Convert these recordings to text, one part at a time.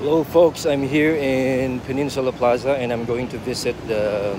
Hello folks, I'm here in Peninsula Plaza and I'm going to visit the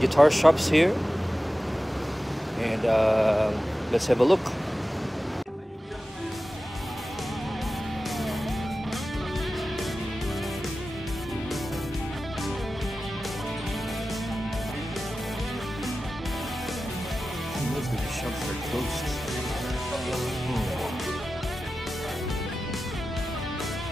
guitar shops here and uh, let's have a look. Most of the shops are closed.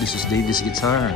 This is Davis guitar.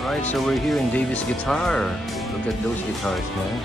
Right, so we're here in Davis Guitar. Look at those guitars, man.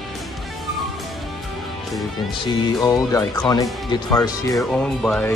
So you can see all the iconic guitars here owned by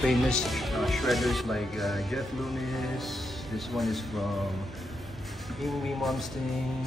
famous uh, shredders like uh, Jeff Loomis. This one is from Yngwie Malmsteen.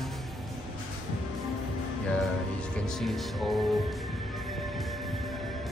Yeah, as you can see, it's all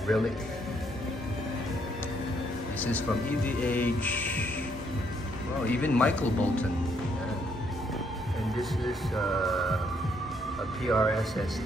relic. This is from EVH. Wow, even Michael Bolton. Yeah. And this is uh, a PRS ST.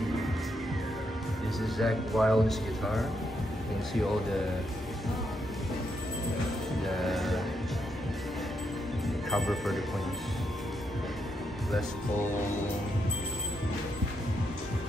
This is Zakk Wylde's guitar. You can see all the the, cover for the coins. Les Paul,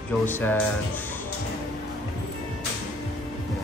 Joe Sass,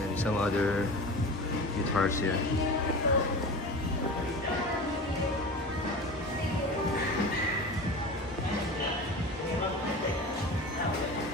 and some other guitars here.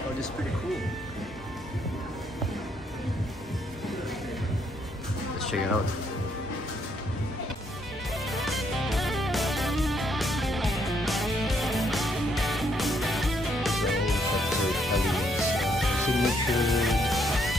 Oh, this is pretty cool. Let's check it out. Signature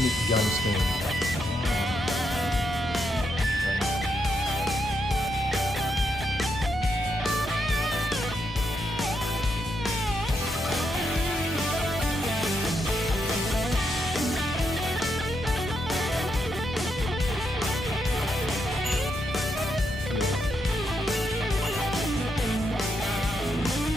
Nick Johnston.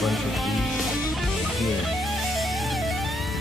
Bunch of these here.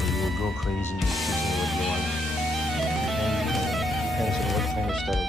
You will go crazy want. And depends on what kind of style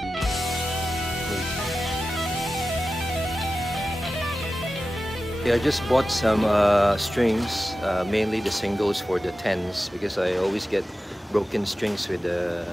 Yeah, I just bought some uh, strings, uh, mainly the singles for the tens because I always get broken strings with the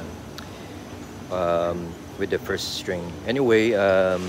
um, with the first string. Anyway, um,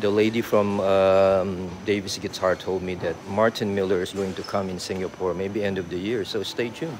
the lady from um, Davis Guitar told me that Martin Miller is going to come in Singapore maybe end of the year, so stay tuned.